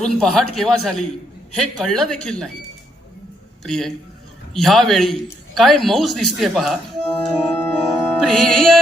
रून पहाट केव्हा झाली हे कळलं देखील नाही. प्रिय ह्यावेळी काय मौज दिसते पहा. प्रिये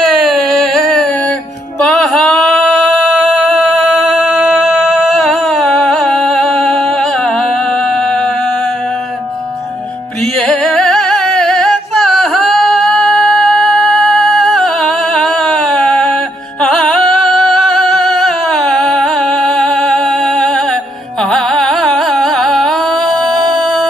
पहा.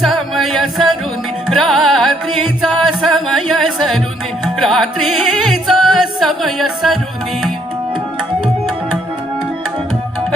समय सरुनी रात्रीचा समय सरुनी रात्रीचा समय सरुनी.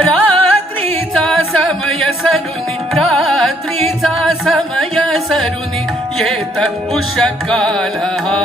रात्रीचा समय सरुनी रात्रीचा समय सरुनी येत उषकाल हा.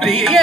प्रिय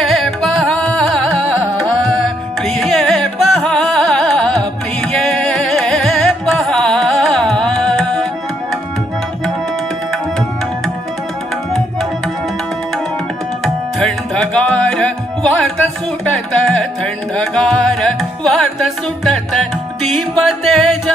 वात सुटत थंडगार वात सुटत दीप तेज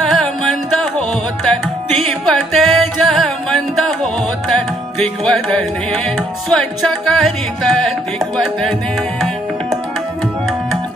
मंद होत। दिग्वदने स्वच्छ करीत दिग्वदने।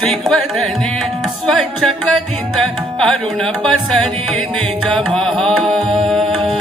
दिग्वदने स्वच्छ करीत अरुण पसरी महा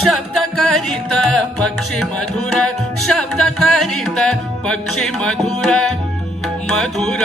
शब्द करीत पक्षी मधुर शब्द करीत पक्षी मधुर मधुर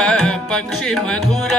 पक्षी मधुर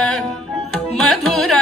मधुर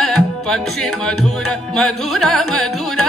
पक्षी मधुर मधुर मधुर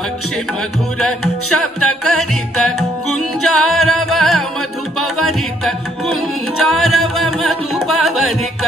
पक्षी मधुर शब्द करीत गुंजारव मधुपवनित गुंजारव मधुपवनित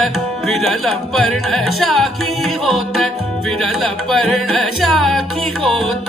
विरल पर्ण शाखी होत विरल पर्ण शाखी होत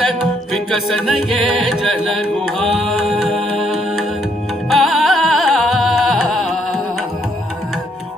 विकसन ये जल गुहा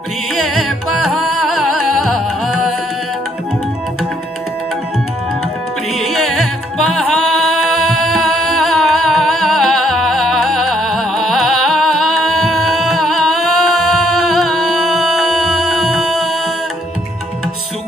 प्रिय पहा प्रिय पहा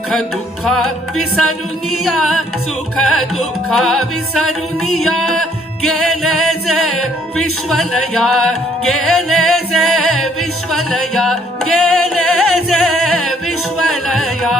सुख दुःखा विसरुनिया सुख दुःखा विसरुनिया। गेले जे विश्वलया, गेले जे विश्वलया, गेले जे विश्वलया।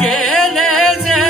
गेले जे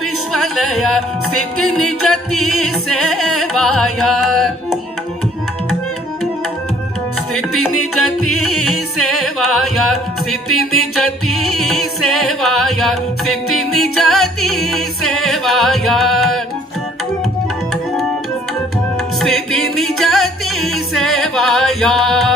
विश्वलया स्थिती निजती सेवाया। स्थिती निजती सेवाया। நிஜதி சேவாயார் சித்தி நிஜதி சேவாயார் சித்தி நிஜதி சேவாயார்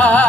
Ah.